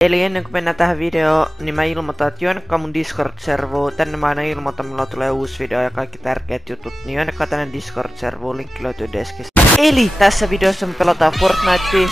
Eli ennen kuin mennään tähän videoon, niin mä ilmoitan, että joinakkaa mun Discord-servuun. Tänne mä aina ilmoitan, mulla tulee uusi video ja kaikki tärkeät jutut. Niin joinakkaa tänne Discord-servuun, linkki löytyy deskistä. Eli tässä videossa me pelataan Fortnitea.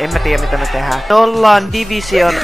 En mä tiedä mitä me tehdään. Me ollaan Division...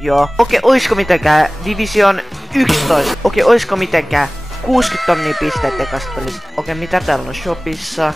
Joo. Okei, oisko mitenkään Division 11? Okei, oisko mitenkään 60 tonnia pisteet ekasta Okei, mitä täällä on shopissa?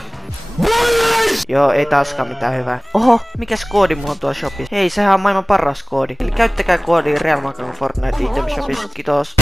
Joo, ei taaskaan mitään hyvää. Oho, mikäs koodi mulla on tuo shopissa? Hei, sehän on maailman paras koodi. Eli käyttäkää koodi Real Macron Fortnite Item Shopissa. Kiitos.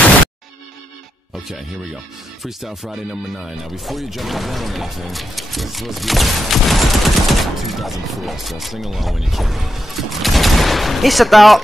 Okay, here we go. Freestyle Friday number nine. Now, before you jump on anything, let's, let's do 2004, so sing along when you can. Missä tää on?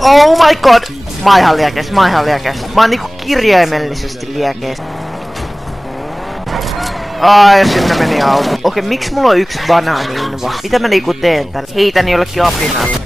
Oh my god! Mä oon ihan liekees, mä oon ihan liekees. Mä oon niinku kirjaimellisesti liekees. Ai, sinne meni auto. Okei, okay, miksi mulla on yksi banaani inva? Mitä mä niinku teen tällä? Heitän jollekin apinalle.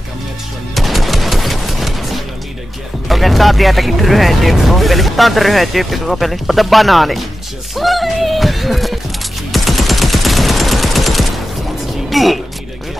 Okei, okay, tää on tietenkin ryheen tyyppi koko peli. Tää on ryheen tyyppi koko peli. Ota banaani.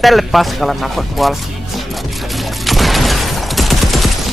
Tälle paskalle mä voin kuolla.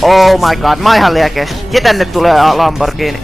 Oh my god, mä ihan liekees. Ja tänne tulee Lamborghini.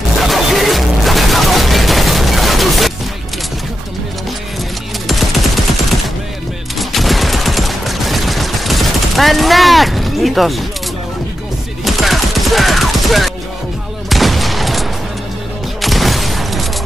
Mä! Kiitos.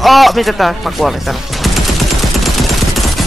Oh, mitä tää? Mä kuolin täällä.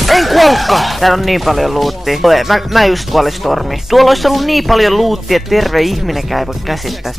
En kuollutkaan! Täällä on niin paljon luuttia. Mä, mä just kuolin stormi. Tuolla olisi ollut niin paljon luuttia, että terve ihminenkään ei voi käsittää.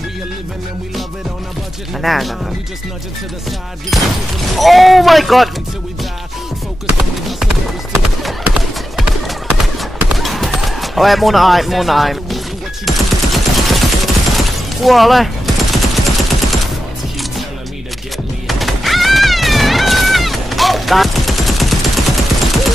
Mä näen tätä. Oh my god! Oi mun ai, mun ai. Kuole!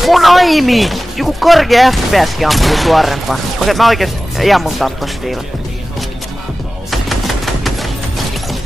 Mun aimi! Joku korkea FPSkin ampuu suorempaa. Okei, mä oikeesti jää mun tappostiila.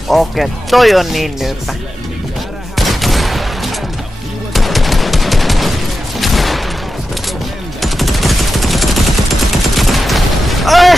Okei, toi on niin nyyppä.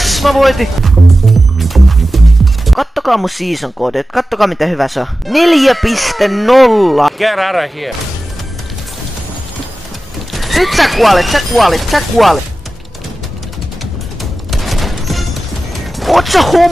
Yes, mä voitin! Kattokaa mun season code, kattokaa mitä hyvä se on. 4.0! Get out of here! Nyt sä kuolet, sä kuolet, sä kuolet! Oot sä hum...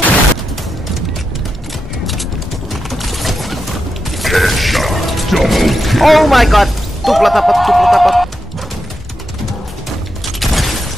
Oh my god! Tuplatapot, tuplatapot.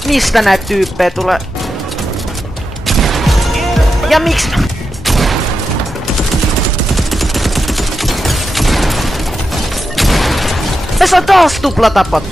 Mistä näitä tyyppejä tulee? Ja miksi? Tässä on taas tuplatapot!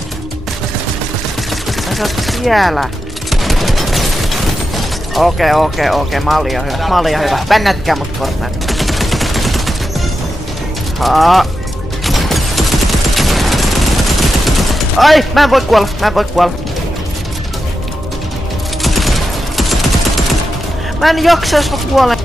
Tässä on siellä! Okei, okei, okei, malli on hyvä, malli on hyvä. Bännätkää mut Fortnite. Haa. Ai, mä en voi kuolla, mä en voi kuolla. Mä en jaksa, jos mä kuolen.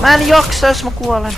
Mä en jaksa, jos mä kuolen.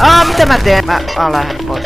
Ah, mitä mä teen? Mä ah, lähden pois.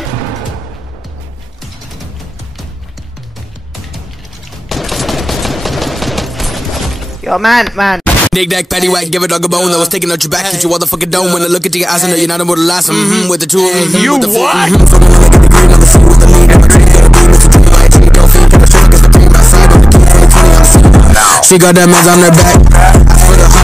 Joo, mä en, mä en. Dig that patty give a dog a bone. I was taking out your back, hit you all the fucking dome. When I look at your eyes, I know you're not about to last. Mm-hmm, with the two, mm-hmm, You with the four, what? mm-hmm, from the get the green on the scene with the lead. And my dream got a beam, it's a dream, my dream don't feel. Put a shit against the team, I see it on the key, 2020, I'm seeing. She got that man's on her back.